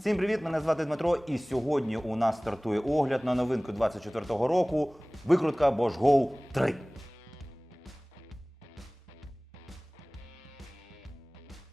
Всім привіт! Мене звати Дмитро, і сьогодні у нас стартує огляд на новинку 24-го року. Викрутка Bosch Go 3.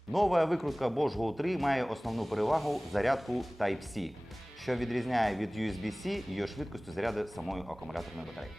Нова викрутка Bosch Go 3 має основну перевагу зарядку Type-C, що відрізняє від USB-C її швидкістю заряду самої акумуляторної батареї.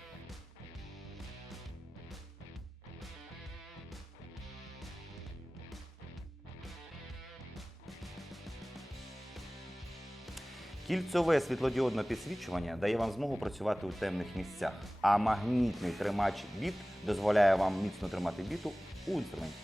Кільцове світлодіодне підсвічування дає вам змогу працювати у темних місцях, а магнітний тримач біт дозволяє вам міцно тримати біту у інструменті.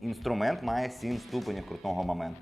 Інструмент має 7 ступенів крутного моменту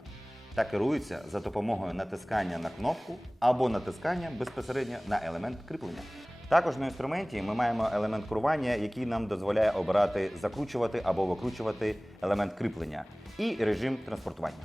та керується за допомогою натискання на кнопку або натискання безпосередньо на елемент кріплення. Також на інструменті ми маємо елемент керування, який нам дозволяє обирати закручувати або викручувати елемент кріплення і режим транспортування.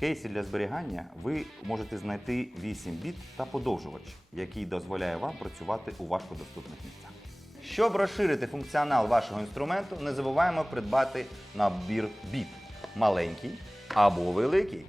Кейсі для зберігання ви можете знайти 8 біт та подовжувач, який дозволяє вам працювати у важкодоступних місцях. Щоб розширити функціонал вашого інструменту, не забуваємо придбати набір біт маленький або великий.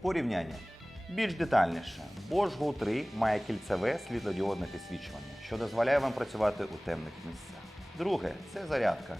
Порівняння. Більш детальніше, Bosch Go 3 має кільцеве світлодіодне підсвічування, що дозволяє вам працювати у темних місцях. Друге це зарядка.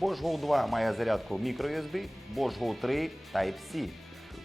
Bosch Go 2 має зарядку microUSB, Bosch Go 3 Type-C.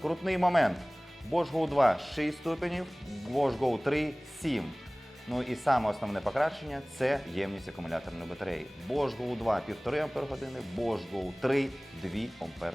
Крутний момент. Bosch Go 2 6 ступенів, Bosch Go 3 7. Ну і саме основне покращення це ємність акумуляторної батареї. Bosch Go 2 1,5 Ах, Bosch Go 3 2 Ах.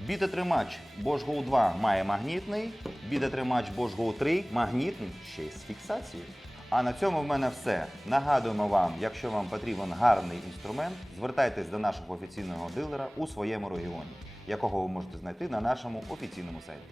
Бітотримач Bosch Go 2 має магнітний, бітотримач Bosch Go 3 магнітний ще й з фіксацією. А на цьому в мене все. Нагадуємо вам, якщо вам потрібен гарний інструмент, звертайтесь до нашого офіційного дилера у своєму регіоні, якого ви можете знайти на нашому офіційному сайті.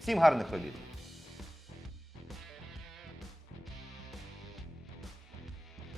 Всім гарних робіт!